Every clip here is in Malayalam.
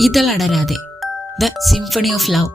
ഇതളടരാതെ. ദ സിംഫണി ഓഫ് ലവ്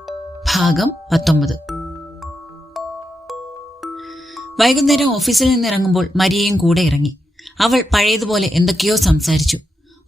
ഭാഗം പത്തൊമ്പത്. വൈകുന്നേരം ഓഫീസിൽ നിന്നിറങ്ങുമ്പോൾ മരിയയും കൂടെ ഇറങ്ങി. അവൾ പഴയതുപോലെ എന്തൊക്കെയോ സംസാരിച്ചു.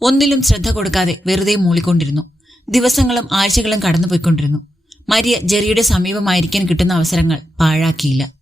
ഒന്നിലും ശ്രദ്ധ കൊടുക്കാതെ വെറുതെ മൂളിക്കൊണ്ടിരുന്നു. ദിവസങ്ങളും ആഴ്ചകളും കടന്നുപോയിക്കൊണ്ടിരുന്നു. മരിയ ജെറിയുടെ സമീപമായിരിക്കാൻ കിട്ടുന്ന അവസരങ്ങൾ പാഴാക്കിയില്ല.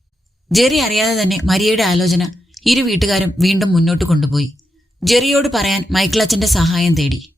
ജെറി അറിയാതെ തന്നെ മരിയയുടെ ആലോചന ഇരു വീട്ടുകാരും വീണ്ടും മുന്നോട്ട് കൊണ്ടുപോയി. ജെറിയോട് പറയാൻ മൈക്കിളച്ചന്റെ സഹായം തേടി.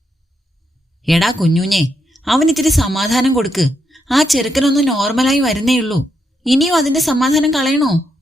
എടാ കുഞ്ഞുഞ്ഞേ അവൻ ഇത്തിരി സമാധാനം കൊടുക്ക്. ആ ചെറുക്കനൊന്ന് നോർമലായി വരുന്നേയുള്ളൂ ഇനിയും അതിന്റെ സമാധാനം കളയണോ?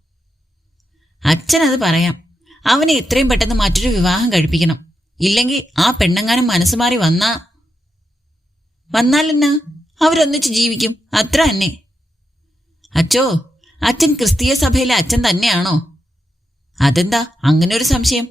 അച്ഛൻ അത് പറയാം. അവനെ എത്രയും പെട്ടെന്ന് മറ്റൊരു വിവാഹം കഴിപ്പിക്കണം. ഇല്ലെങ്കിൽ ആ പെണ്ണങ്ങാനും മനസ്സ് മാറി വന്നാ വന്നാലെന്നാ? അവരൊന്നിച്ച് ജീവിക്കും. അത്ര തന്നെ. അച്ചോ അച്ഛൻ ക്രിസ്തീയ സഭയിലെ അച്ഛൻ തന്നെയാണോ? അതെന്താ? അങ്ങനെ ഒരു സംശയം.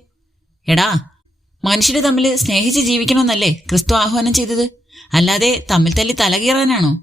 എടാ മനുഷ്യര് തമ്മിൽ സ്നേഹിച്ച് ജീവിക്കണമെന്നല്ലേ ക്രിസ്തു ആഹ്വാനം ചെയ്തത്? അല്ലാതെ തമ്മിൽ തല്ലി തലകീറാനാണോ?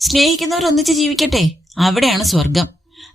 സ്നേഹിക്കുന്നവർ ഒന്നിച്ച് ജീവിക്കട്ടെ. അവിടെയാണ് സ്വർഗം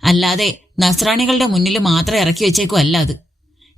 അല്ലാതെ നസ്രാണികളുടെ മുന്നിൽ മാത്രം ഇറക്കി വെച്ചേക്കും അല്ല അത്.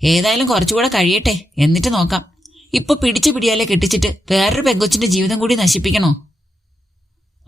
ഏതായാലും കുറച്ചുകൂടെ കഴിയട്ടെ. എന്നിട്ട് നോക്കാം. ഇപ്പൊ പിടിച്ചു പിടിയാലെ കെട്ടിച്ചിട്ട് വേറൊരു പെങ്കൊച്ചിന്റെ ജീവിതം കൂടി നശിപ്പിക്കണോ?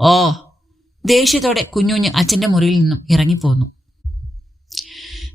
ഓ ദേഷ്യത്തോടെ കുഞ്ഞുഞ്ഞ് അച്ഛന്റെ മുറിയിൽ നിന്നും ഇറങ്ങിപ്പോന്നു.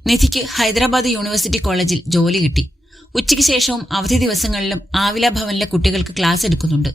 നിധിക്ക് ഹൈദരാബാദ് യൂണിവേഴ്സിറ്റി കോളേജിൽ ജോലി കിട്ടി. ഉച്ചയ്ക്ക് ശേഷവും അവധി ദിവസങ്ങളിലും ആവില ഭവനിലെ കുട്ടികൾക്ക് ക്ലാസ് എടുക്കുന്നുണ്ട്.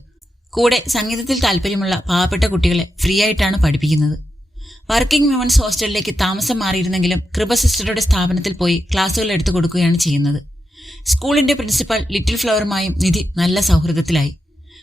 കൂടെ സംഗീതത്തിൽ താല്പര്യമുള്ള പാവപ്പെട്ട കുട്ടികളെ ഫ്രീ ആയിട്ടാണ് പഠിപ്പിക്കുന്നത്. വർക്കിംഗ് വിമൻസ് ഹോസ്റ്റലിലേക്ക് താമസം മാറിയിരുന്നെങ്കിലും കൃപ സിസ്റ്ററുടെ സ്ഥാപനത്തിൽ പോയി ക്ലാസ്സുകൾ എടുത്തു കൊടുക്കുകയാണ് ചെയ്യുന്നത്. സ്കൂളിന്റെ പ്രിൻസിപ്പൽ ലിറ്റിൽ ഫ്ലവറുമായും നിധി നല്ല സൗഹൃദത്തിലായി.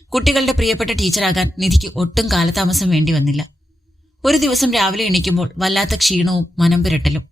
കുട്ടികളുടെ പ്രിയപ്പെട്ട ടീച്ചറാകാൻ നിധിക്ക് ഒട്ടും കാലതാമസം വേണ്ടി വന്നില്ല. ഒരു ദിവസം രാവിലെ എണീക്കുമ്പോൾ വല്ലാത്ത ക്ഷീണവും മനം പുരട്ടലും.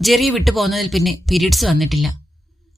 ജെറി വിട്ടുപോകുന്നതിൽ പിന്നെ പീരീഡ്സ് വന്നിട്ടില്ല.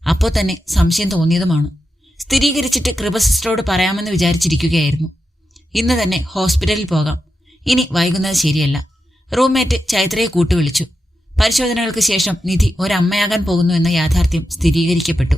അപ്പോൾ തന്നെ സംശയം തോന്നിയതുമാണ്. സ്ഥിരീകരിച്ചിട്ട് കൃപ സിസ്റ്ററോട് പറയാമെന്ന് വിചാരിച്ചിരിക്കുകയായിരുന്നു. ഇന്ന് തന്നെ ഹോസ്പിറ്റലിൽ പോകാം. ഇനി വൈകുന്നത് ശരിയല്ല. റൂംമേറ്റ് ചൈത്രയെ കൂട്ടുവിളിച്ചു. പരിശോധനകൾക്ക് ശേഷം നിധി ഒരമ്മയാകാൻ പോകുന്നു എന്ന യാഥാർത്ഥ്യം സ്ഥിരീകരിക്കപ്പെട്ടു.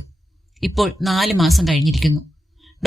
ഇപ്പോൾ നാല് മാസം കഴിഞ്ഞിരിക്കുന്നു.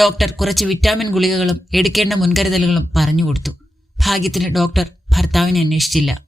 ഡോക്ടർ കുറച്ച് വിറ്റാമിൻ ഗുളികകളും എടുക്കേണ്ട മുൻകരുതലുകളും പറഞ്ഞുകൊടുത്തു ഭാഗ്യത്തിന് ഡോക്ടർ ഭർത്താവിനെ അന്വേഷിച്ചില്ല.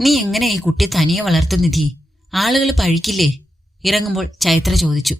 നീ എങ്ങനെ ഈ കുട്ടി തനിയെ വളർത്തു നിധി? ആളുകൾ പഴിക്കില്ലേ? ഇറങ്ങുമ്പോൾ ചൈത്ര ചോദിച്ചു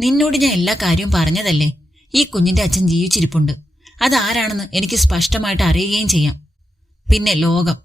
നിന്നോട് ഞാൻ എല്ലാ കാര്യവും പറഞ്ഞതല്ലേ? ഈ കുഞ്ഞിന്റെ അച്ഛൻ ജീവിച്ചിരിപ്പുണ്ട്. അതാരാണെന്ന് എനിക്ക് സ്പഷ്ടമായിട്ട് അറിയുകയും ചെയ്യാം. പിന്നെ ലോകം.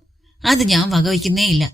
അത് ഞാൻ വകവയ്ക്കുന്നേയില്ല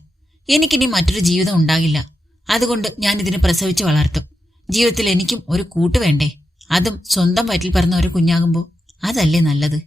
എനിക്കിനി മറ്റൊരു ജീവിതം ഉണ്ടാകില്ല. അതുകൊണ്ട് ഞാൻ ഇതിനെ പ്രസവിച്ച് വളർത്തും. ജീവിതത്തിൽ എനിക്കും ഒരു കൂട്ട് വേണ്ടേ? അതും സ്വന്തം വയറ്റിൽ പറഞ്ഞ ഒരു കുഞ്ഞാകുമ്പോൾ അതല്ലേ നല്ലത്?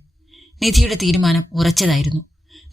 നിധിയുടെ തീരുമാനം ഉറച്ചതായിരുന്നു.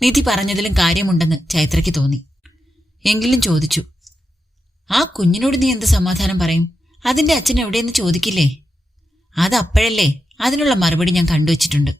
നിധി പറഞ്ഞതിലും കാര്യമുണ്ടെന്ന് ചൈത്രയ്ക്ക് തോന്നി. എങ്കിലും ചോദിച്ചു ആ കുഞ്ഞിനോട് നീ എന്ത് സമാധാനം പറയും? അതിന്റെ അച്ഛൻ എവിടെയെന്ന് ചോദിക്കില്ലേ? അതപ്പോഴല്ലേ അതിനുള്ള മറുപടി ഞാൻ കണ്ടുവച്ചിട്ടുണ്ട്.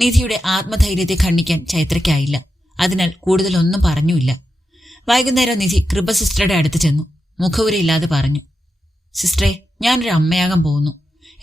നിധിയുടെ ആത്മധൈര്യത്തെ ഖണ്ഡിക്കാൻ ചൈത്രയ്ക്കായില്ല. അതിനാൽ കൂടുതലൊന്നും പറഞ്ഞുമില്ല. വൈകുന്നേരം നിധി കൃപ സിസ്റ്ററുടെ അടുത്ത് ചെന്നു. മുഖവുരയില്ലാതെ പറഞ്ഞു. സിസ്റ്ററെ ഞാനൊരു അമ്മയാകാൻ പോകുന്നു.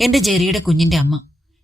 എന്റെ ജെറിയുടെ കുഞ്ഞിന്റെ അമ്മ.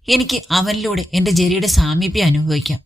എനിക്ക് അവനിലൂടെ എന്റെ ജെറിയുടെ സാമീപ്യം അനുഭവിക്കാം.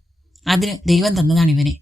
അതിന് ദൈവം തന്നതാണ് ഇവനെ.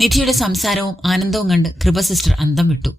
നിധിയുടെ സംസാരവും ആനന്ദവും കണ്ട് കൃപ സിസ്റ്റർ അന്തം വിട്ടു.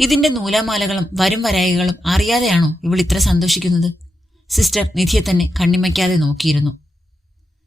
ഇതിന്റെ നൂലാമാലകളും വരും വരായികളും അറിയാതെയാണോ ഇവൾ ഇത്ര സന്തോഷിക്കുന്നത്? സിസ്റ്റർ നിധിയെ തന്നെ കണ്ണിമയ്ക്കാതെ നോക്കിയിരുന്നു.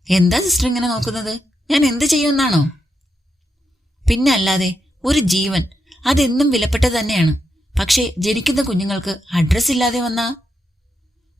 എന്താ സിസ്റ്റർ ഇങ്ങനെ നോക്കുന്നത്? ഞാൻ എന്ത് ചെയ്യുമെന്നാണോ? പിന്നെ അല്ലാതെ ഒരു ജീവൻ അതെന്നും വിലപ്പെട്ടത് തന്നെയാണ്. പക്ഷേ ജനിക്കുന്ന കുഞ്ഞുങ്ങൾക്ക് അഡ്രസ് ഇല്ലാതെ വന്നാ?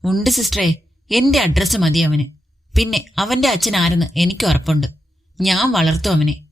ഉണ്ട് സിസ്റ്ററെ എന്റെ അഡ്രസ്സ് മതി അവന്. പിന്നെ അവന്റെ അച്ഛൻ ആരെന്ന് എനിക്ക് ഉറപ്പുണ്ട്. ഞാൻ വളർത്തും അവനെ.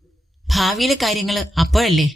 ഭാവിയിലെ കാര്യങ്ങൾ അപ്പോഴല്ലേ?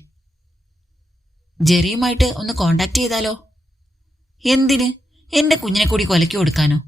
ജെറിയുമായിട്ട് ഒന്ന് കോണ്ടാക്ട് ചെയ്താലോ? എന്തിന്? എന്റെ കുഞ്ഞിനെ കൂടി കൊലക്കി കൊടുക്കാനോ?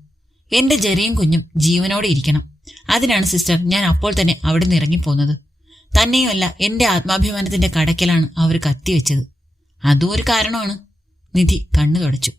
എന്റെ ജെറിയും കുഞ്ഞും ജീവനോടെ ഇരിക്കണം. അതിനാണ് സിസ്റ്റർ ഞാൻ അപ്പോൾ തന്നെ അവിടെ നിന്ന് ഇറങ്ങിപ്പോന്നത്. തന്നെയുമല്ല എന്റെ ആത്മാഭിമാനത്തിന്റെ കടക്കലാണ് അവർ കത്തിവെച്ചത്. അതും ഒരു കാരണമാണ്. നിധി കണ്ണു തുടച്ചു.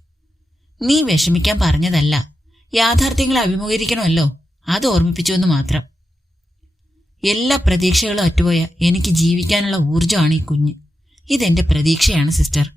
നീ വിഷമിക്കാൻ പറഞ്ഞതല്ല. യാഥാർത്ഥ്യങ്ങളെ അഭിമുഖീകരിക്കണമല്ലോ. അത് ഓർമ്മിപ്പിച്ചുവെന്ന് മാത്രം. എല്ലാ പ്രതീക്ഷകളും അറ്റുപോയ എനിക്ക് ജീവിക്കാനുള്ള ഊർജമാണ് ഈ കുഞ്ഞ്. ഇതെന്റെ പ്രതീക്ഷയാണ് സിസ്റ്റർ.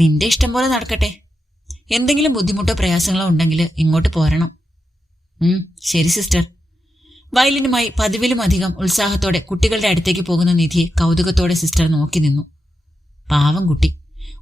നിന്റെ ഇഷ്ടം പോലെ നടക്കട്ടെ. എന്തെങ്കിലും ബുദ്ധിമുട്ടോ പ്രയാസങ്ങളോ ഉണ്ടെങ്കിൽ ഇങ്ങോട്ട് പോരണം. ശരി സിസ്റ്റർ. വയലിനുമായി പതിവിലും അധികം ഉത്സാഹത്തോടെ കുട്ടികളുടെ അടുത്തേക്ക് പോകുന്ന നിധിയെ കൗതുകത്തോടെ സിസ്റ്റർ നോക്കി നിന്നു. പാവം കുട്ടി.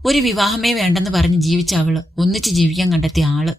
ഒരു വിവാഹമേ വേണ്ടെന്ന് പറഞ്ഞ് ജീവിച്ച അവൾ ഒന്നിച്ച് ജീവിക്കാൻ കണ്ടെത്തിയ ആൾ.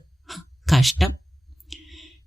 കഷ്ടം.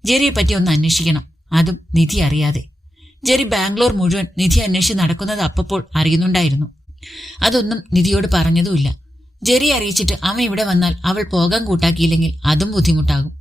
ജെറിയെ പറ്റി ഒന്ന് അന്വേഷിക്കണം. അതും നിധി അറിയാതെ. ജെറി ബാംഗ്ലൂർ മുഴുവൻ നിധി അന്വേഷിച്ച് നടക്കുന്നത് അപ്പപ്പോൾ അറിയുന്നുണ്ടായിരുന്നു. അതൊന്നും നിധിയോട് പറഞ്ഞതുമില്ല. ജെറി അറിയിച്ചിട്ട് അവൻ ഇവിടെ വന്നാൽ അവൾ പോകാൻ കൂട്ടാക്കിയില്ലെങ്കിൽ അതും ബുദ്ധിമുട്ടാകും.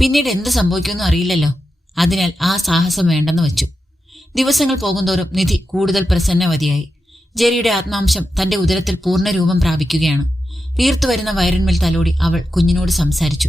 പിന്നീട് എന്ത് സംഭവിക്കുമെന്നും അറിയില്ലല്ലോ. അതിനാൽ ആ സാഹസം വേണ്ടെന്ന് വെച്ചു. ദിവസങ്ങൾ പോകുന്തോറും നിധി കൂടുതൽ പ്രസന്നവതിയായി. ജെറിയുടെ ആത്മാംശം തന്റെ ഉദരത്തിൽ പൂർണ രൂപം പ്രാപിക്കുകയാണ്. വീർത്തുവരുന്ന വയറിന്മേൽ തലോടി അവൾ കുഞ്ഞിനോട് സംസാരിച്ചു.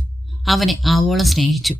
അവനെ ആവോളം സ്നേഹിച്ചു.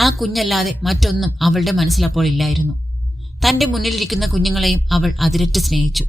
ആ കുഞ്ഞല്ലാതെ മറ്റൊന്നും അവളുടെ മനസ്സിലപ്പോൾ ഇല്ലായിരുന്നു. തന്റെ മുന്നിലിരിക്കുന്ന കുഞ്ഞുങ്ങളെയും അവൾ അതിരറ്റ് സ്നേഹിച്ചു.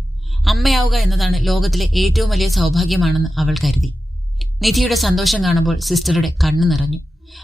അമ്മയാവുക എന്നതാണ് ലോകത്തിലെ ഏറ്റവും വലിയ സൗഭാഗ്യമാണെന്ന് അവൾ കരുതി. നിധിയുടെ സന്തോഷം കാണുമ്പോൾ സിസ്റ്ററുടെ കണ്ണു നിറഞ്ഞു.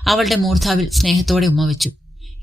അവളുടെ മൂർധാവിൽ സ്നേഹത്തോടെ ഉമ്മ വെച്ചു.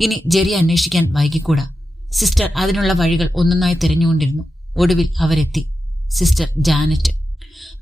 ഇനി ജെറി അന്വേഷിക്കാൻ വൈകിക്കൂടാ. സിസ്റ്റർ അതിനുള്ള വഴികൾ ഒന്നൊന്നായി തിരഞ്ഞുകൊണ്ടിരുന്നു. ഒടുവിൽ അവരെത്തി. Sister Janet.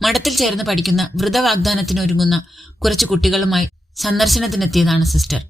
മഠത്തിൽ ചേർന്ന് പഠിക്കുന്ന വൃതവാഗ്ദാനത്തിനൊരുങ്ങുന്ന കുറച്ചു കുട്ടികളുമായി സന്ദർശനത്തിനെത്തിയതാണ് സിസ്റ്റർ.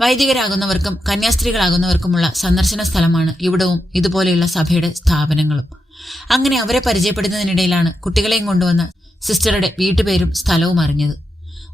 വൈദികരാകുന്നവർക്കും കന്യാസ്ത്രീകളാകുന്നവർക്കുമുള്ള സന്ദർശന സ്ഥലമാണ് ഇവിടവും ഇതുപോലെയുള്ള സഭയുടെ സ്ഥാപനങ്ങളും. അങ്ങനെ അവരെ പരിചയപ്പെടുന്നതിനിടയിലാണ് കുട്ടികളെയും കൊണ്ടുവന്ന സിസ്റ്ററുടെ വീട്ടുപേരും സ്ഥലവും അറിഞ്ഞത്.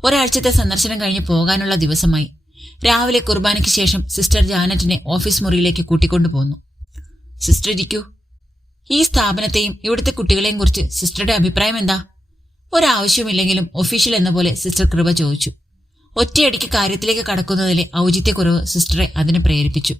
ഒരാഴ്ചത്തെ സന്ദർശനം കഴിഞ്ഞ് പോകാനുള്ള ദിവസമായി. രാവിലെ കുർബാനയ്ക്ക് ശേഷം സിസ്റ്റർ ജാനറ്റിനെ ഓഫീസ് മുറിയിലേക്ക് കൂട്ടിക്കൊണ്ടുപോന്നു സിസ്റ്റർ ഇരിക്കൂ. ഈ സ്ഥാപനത്തെയും ഇവിടുത്തെ കുട്ടികളെയും കുറിച്ച് സിസ്റ്ററുടെ അഭിപ്രായം എന്താ? ഒരാവശ്യമില്ലെങ്കിലും ഒഫീഷ്യൽ എന്ന പോലെ സിസ്റ്റർ കൃപ ചോദിച്ചു. ഒറ്റയടിക്ക് കാര്യത്തിലേക്ക് കടക്കുന്നതിലെ ഔചിത്യക്കുറവ് സിസ്റ്ററെ അതിനെ പ്രേരിപ്പിച്ചു.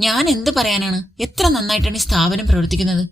ഞാൻ എന്ത് പറയാനാണ്? എത്ര നന്നായിട്ടാണ് ഈ സ്ഥാപനം പ്രവർത്തിക്കുന്നത്?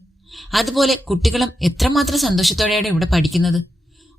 അതുപോലെ കുട്ടികളും എത്രമാത്രം സന്തോഷത്തോടെയാണ് ഇവിടെ പഠിക്കുന്നത്?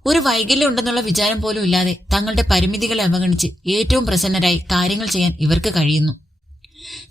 ഒരു വൈകല്യം ഉണ്ടെന്നുള്ള വിചാരം പോലും ഇല്ലാതെ തങ്ങളുടെ പരിമിതികളെ അവഗണിച്ച് ഏറ്റവും പ്രസന്നരായി കാര്യങ്ങൾ ചെയ്യാൻ ഇവർക്ക് കഴിയുന്നു.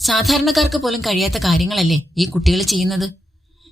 സാധാരണക്കാർക്ക് പോലും കഴിയാത്ത കാര്യങ്ങളല്ലേ ഈ കുട്ടികൾ ചെയ്യുന്നത്?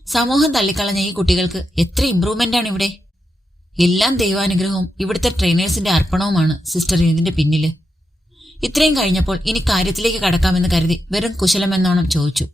സമൂഹം തള്ളിക്കളഞ്ഞ ഈ കുട്ടികൾക്ക് എത്ര ഇമ്പ്രൂവ്മെന്റ് ആണ് ഇവിടെ? എല്ലാം ദൈവാനുഗ്രഹവും ഇവിടുത്തെ ട്രെയിനേഴ്സിന്റെ അർപ്പണവുമാണ് സിസ്റ്റർ ഇതിന്റെ പിന്നിൽ. ഇത്രയും കഴിഞ്ഞപ്പോൾ ഇനി കാര്യത്തിലേക്ക് കടക്കാമെന്ന് കരുതി വെറും കുശലമെന്നോണം ചോദിച്ചു.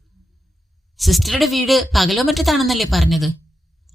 സിസ്റ്ററുടെ വീട് പകലോ മറ്റത്താണെന്നല്ലേ പറഞ്ഞത്?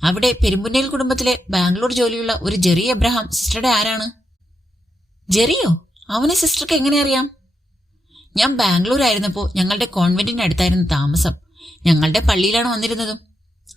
അവിടെ പെരുമ്പുന്നേൽ കുടുംബത്തിലെ ബാംഗ്ലൂർ ജോലിയുള്ള ഒരു ജെറി എബ്രഹാം സിസ്റ്ററുടെ ആരാണ്? ജെറിയോ? അവനെ സിസ്റ്റർക്ക് എങ്ങനെ അറിയാം? ഞാൻ ബാംഗ്ലൂർ ആയിരുന്നപ്പോൾ ഞങ്ങളുടെ കോൺവെന്റിന് അടുത്തായിരുന്നു താമസം. ഞങ്ങളുടെ പള്ളിയിലാണ് വന്നിരുന്നതും.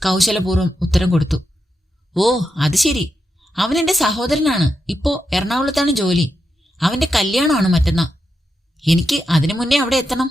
കൗശലപൂർവം ഉത്തരം കൊടുത്തു. ഓ അത് ശരി. അവൻ എന്റെ സഹോദരനാണ്. ഇപ്പോ എറണാകുളത്താണ് ജോലി. അവന്റെ കല്യാണമാണ് മറ്റന്നാ എനിക്ക് അതിനു മുന്നേ അവിടെ എത്തണം.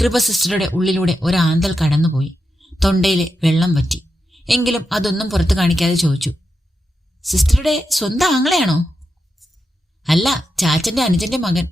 കൃപ സിസ്റ്ററുടെ ഉള്ളിലൂടെ ഒരാന്തൽ കടന്നുപോയി. തൊണ്ടയിലെ വെള്ളം പറ്റി എങ്കിലും അതൊന്നും പുറത്തു കാണിക്കാതെ ചോദിച്ചു സിസ്റ്ററുടെ സ്വന്തം ആങ്ങളെയാണോ? അല്ല ചാച്ചന്റെ അനുജന്റെ മകൻ.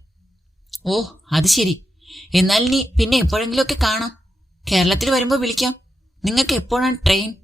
ഓ അത് ശരി. എന്നാൽ നീ പിന്നെ എപ്പോഴെങ്കിലുമൊക്കെ കാണാം. കേരളത്തിൽ വരുമ്പോൾ വിളിക്കാം. നിങ്ങൾക്ക് എപ്പോഴാണ് ട്രെയിൻ?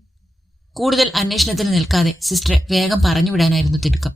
കൂടുതൽ അന്വേഷണത്തിന് നിൽക്കാതെ സിസ്റ്ററെ വേഗം പറഞ്ഞു വിടാനായിരുന്നു തിടുക്കം.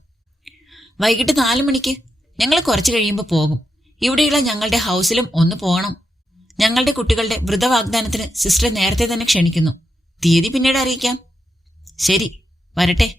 വൈകിട്ട് നാലു മണിക്ക്. ഞങ്ങൾ കുറച്ച് കഴിയുമ്പോൾ പോകും. ഇവിടെയുള്ള ഞങ്ങളുടെ ഹൗസിലും ഒന്ന് പോകണം. ഞങ്ങളുടെ കുട്ടികളുടെ വൃതവാഗ്ദാനത്തിന് സിസ്റ്റർ നേരത്തെ തന്നെ ക്ഷണിക്കുന്നു. തീയതി പിന്നീട് അറിയിക്കാം. ശരി വരട്ടെ.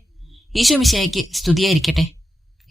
ഈശോ മിശായിക്ക് സ്തുതിയായിരിക്കട്ടെ.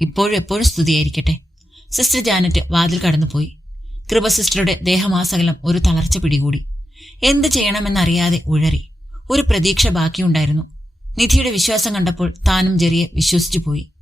ഇപ്പോഴും എപ്പോഴും സ്തുതിയായിരിക്കട്ടെ. സിസ്റ്റർ ജാനറ്റ് വാതിൽ കടന്നുപോയി. കൃപ സിസ്റ്ററുടെ ദേഹമാസകലം ഒരു തളർച്ച പിടികൂടി. എന്ത് ചെയ്യണമെന്നറിയാതെ ഉഴറി. ഒരു പ്രതീക്ഷ ബാക്കിയുണ്ടായിരുന്നു. നിധിയുടെ വിശ്വാസം കണ്ടപ്പോൾ താനും ജെറിയെ വിശ്വസിച്ചു പോയി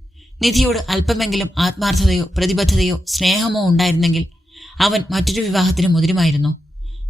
നിധിയോട് അല്പമെങ്കിലും ആത്മാർത്ഥതയോ പ്രതിബദ്ധതയോ സ്നേഹമോ ഉണ്ടായിരുന്നെങ്കിൽ അവൻ മറ്റൊരു വിവാഹത്തിന് മുതിരുമായിരുന്നു.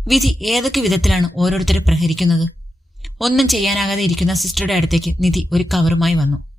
വിധി ഏതൊക്കെ വിധത്തിലാണ് ഓരോരുത്തരെ പ്രഹരിക്കുന്നത്? ഒന്നും ചെയ്യാനാകാതെ ഇരിക്കുന്ന സിസ്റ്ററുടെ അടുത്തേക്ക് നിധി ഒരു കവറുമായി വന്നു.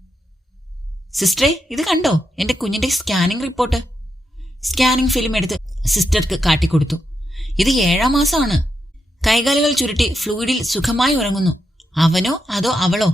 സിസ്റ്ററെ ഇത് കണ്ടോ? എന്റെ കുഞ്ഞിന്റെ സ്കാനിംഗ് റിപ്പോർട്ട്. സ്കാനിംഗ് ഫിലിം എടുത്ത് സിസ്റ്റർക്ക് കാട്ടിക്കൊടുത്തു. ഇത് ഏഴാം മാസമാണ് കൈകാലുകൾ ചുരുട്ടി ഫ്ലൂയിഡിൽ സുഖമായി ഉറങ്ങുന്നു. അവനോ അതോ അവളോ?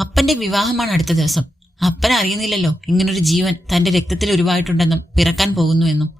അപ്പന്റെ വിവാഹമാണ് അടുത്ത ദിവസം. അപ്പൻ അറിയുന്നില്ലല്ലോ ഇങ്ങനൊരു ജീവൻ തന്റെ രക്തത്തിൽ ഉരുവായിട്ടുണ്ടെന്നും പിറക്കാൻ പോകുന്നുവെന്നും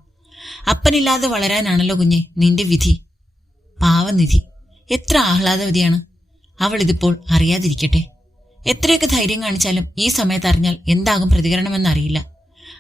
അപ്പനില്ലാതെ വളരാനാണല്ലോ കുഞ്ഞെ നിന്റെ വിധി. പാവനിധി. എത്ര ആഹ്ലാദവതിയാണ്. അവൾ ഇതിപ്പോൾ അറിയാതിരിക്കട്ടെ. എത്രയൊക്കെ ധൈര്യം കാണിച്ചാലും ഈ സമയത്ത് അറിഞ്ഞാൽ എന്താകും പ്രതികരണമെന്നറിയില്ല.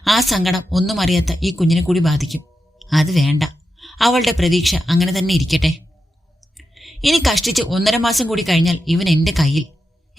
ആ സങ്കടം ഒന്നും അറിയാത്ത ഈ കുഞ്ഞിനെ കൂടി ബാധിക്കും. അത് വേണ്ട. അവളുടെ പ്രതീക്ഷ അങ്ങനെ തന്നെ ഇരിക്കട്ടെ. ഇനി കഷ്ടിച്ച് ഒന്നര മാസം കൂടി കഴിഞ്ഞാൽ ഇവൻ എന്റെ കയ്യിൽ.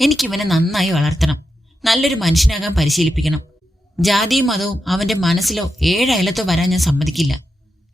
എനിക്കിവനെ നന്നായി വളർത്തണം. നല്ലൊരു മനുഷ്യനാകാൻ പരിശീലിപ്പിക്കണം. ജാതിയും മതവും അവന്റെ മനസ്സിലോ ഏഴയലത്തോ വരാൻ ഞാൻ സമ്മതിക്കില്ല.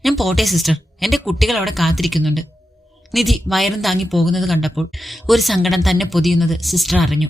ഞാൻ പോട്ടെ സിസ്റ്റർ. എന്റെ കുട്ടികൾ അവിടെ കാത്തിരിക്കുന്നുണ്ട്. നിധി വയറും താങ്ങി പോകുന്നത് കണ്ടപ്പോൾ ഒരു സങ്കടം തന്നെ പൊതിയുന്നത് സിസ്റ്റർ അറിഞ്ഞു.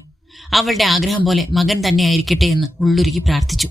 അവളുടെ ആഗ്രഹം പോലെ മകൻ തന്നെ ആയിരിക്കട്ടെ എന്ന് ഉള്ളുരുക്കി പ്രാർത്ഥിച്ചു.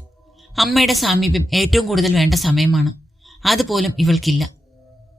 അമ്മയുടെ സാമീപ്യം ഏറ്റവും കൂടുതൽ വേണ്ട സമയമാണ്. അതുപോലും ഇവൾക്കില്ല.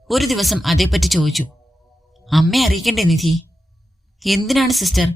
ഒരു ദിവസം അതേപ്പറ്റി ചോദിച്ചു. അമ്മയെ അറിയിക്കണ്ടേ നിധി? എന്തിനാണ് സിസ്റ്റർ?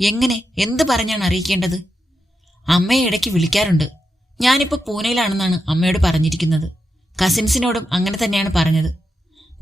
എങ്ങനെ? എന്ത് പറഞ്ഞാണ് അറിയിക്കേണ്ടത്? അമ്മയെ ഇടയ്ക്ക് വിളിക്കാറുണ്ട്. ഞാനിപ്പോൾ പൂനെയിലാണെന്നാണ് അമ്മയോട് പറഞ്ഞിരിക്കുന്നത്. കസിൻസിനോടും അങ്ങനെ തന്നെയാണ് പറഞ്ഞത്.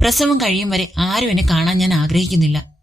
പ്രസവം കഴിയും വരെ ആരും എന്നെ കാണാൻ ഞാൻ ആഗ്രഹിക്കുന്നില്ല.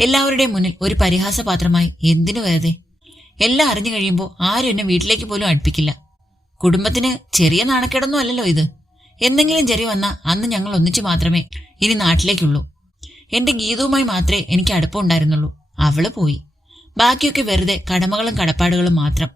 എല്ലാവരുടെയും മുന്നിൽ ഒരു പരിഹാസപാത്രമായി എന്തിനു വെറുതെ? എല്ലാം അറിഞ്ഞു കഴിയുമ്പോൾ ആരും എന്നെ വീട്ടിലേക്ക് പോലും അടുപ്പിക്കില്ല. കുടുംബത്തിന് ചെറിയ നാണക്കേടൊന്നും അല്ലല്ലോ ഇത്. എന്തെങ്കിലും ചെറിയ വന്നാൽ അന്ന് ഞങ്ങൾ ഒന്നിച്ചു മാത്രമേ ഇനി നാട്ടിലേക്കുള്ളൂ. എന്റെ ഗീതവുമായി മാത്രമേ എനിക്ക് അടുപ്പമുണ്ടായിരുന്നുള്ളൂ അവൾ പോയി. ബാക്കിയൊക്കെ വെറുതെ കടമകളും കടപ്പാടുകളും മാത്രം.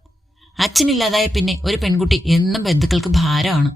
അച്ഛനില്ലാതായ പിന്നെ ഒരു പെൺകുട്ടി എന്നും ബന്ധുക്കൾക്ക് ഭാരമാണ്.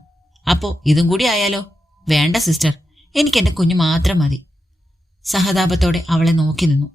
അപ്പോ ഇതും കൂടി ആയാലോ? വേണ്ട സിസ്റ്റർ. എനിക്ക് എന്റെ കുഞ്ഞു മാത്രം മതി. സഹതാപത്തോടെ അവളെ നോക്കി നിന്നു.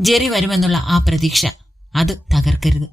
ജെറി വരുമെന്നുള്ള ആ പ്രതീക്ഷ അത് തകർക്കരുത്.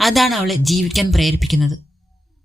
അതാണ് അവളെ ജീവിക്കാൻ പ്രേരിപ്പിക്കുന്നത്.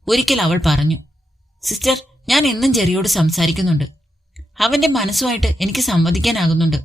ഒരിക്കൽ അവൾ പറഞ്ഞു സിസ്റ്റർ ഞാൻ എന്നും ജെറിയോട് സംസാരിക്കുന്നുണ്ട്. അവന്റെ മനസ്സുമായിട്ട് എനിക്ക് സംവദിക്കാനാകുന്നുണ്ട്.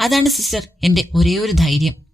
അതാണ് സിസ്റ്റർ എന്റെ ഒരേ ഒരു ധൈര്യം.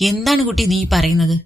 എന്താണ് കുട്ടി നീ പറയുന്നത്?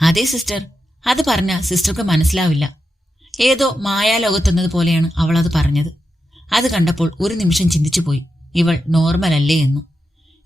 അതെ സിസ്റ്റർ. അത് പറഞ്ഞ സിസ്റ്റർക്ക് മനസ്സിലാവില്ല. ഏതോ മായാലോകത്തെന്നത് പോലെയാണ് അവൾ അത് പറഞ്ഞത്. അത് കണ്ടപ്പോൾ ഒരു നിമിഷം ചിന്തിച്ചുപോയി. ഇവൾ നോർമൽ അല്ലേ എന്ന്.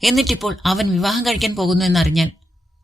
എന്നിട്ടിപ്പോൾ അവൻ വിവാഹം കഴിക്കാൻ പോകുന്നു എന്നറിഞ്ഞാൽ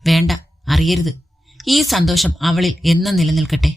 വേണ്ട അറിയരുത്. ഈ സന്തോഷം അവളിൽ എന്നും നിലനിൽക്കട്ടെ.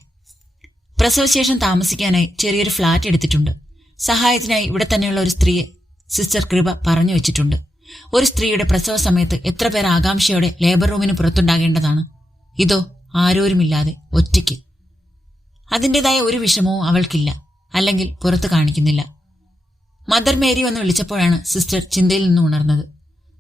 പ്രസവശേഷം താമസിക്കാനായി ചെറിയൊരു ഫ്ളാറ്റ് എടുത്തിട്ടുണ്ട്. സഹായത്തിനായി ഇവിടെ തന്നെയുള്ള ഒരു സ്ത്രീയെ സിസ്റ്റർ കൃപ പറഞ്ഞു വെച്ചിട്ടുണ്ട്. ഒരു സ്ത്രീയുടെ പ്രസവ സമയത്ത് എത്ര പേർ ആകാംക്ഷയോടെ ലേബർ റൂമിന് പുറത്തുണ്ടാകേണ്ടതാണ്? ഇതോ ആരോരുമില്ലാതെ ഒറ്റയ്ക്ക്. അതിന്റെതായ ഒരു വിഷമവും അവൾക്കില്ല. അല്ലെങ്കിൽ പുറത്ത് കാണിക്കുന്നില്ല. മദർ മേരി വന്ന് വിളിച്ചപ്പോഴാണ് സിസ്റ്റർ ചിന്തയിൽ നിന്ന് ഉണർന്നത്.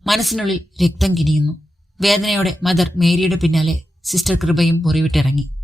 മനസ്സിനുള്ളിൽ രക്തം കിനിയുന്നു. വേദനയോടെ മദർ മേരിയുടെ പിന്നാലെ സിസ്റ്റർ കൃപയും മുറിവിട്ടിറങ്ങി.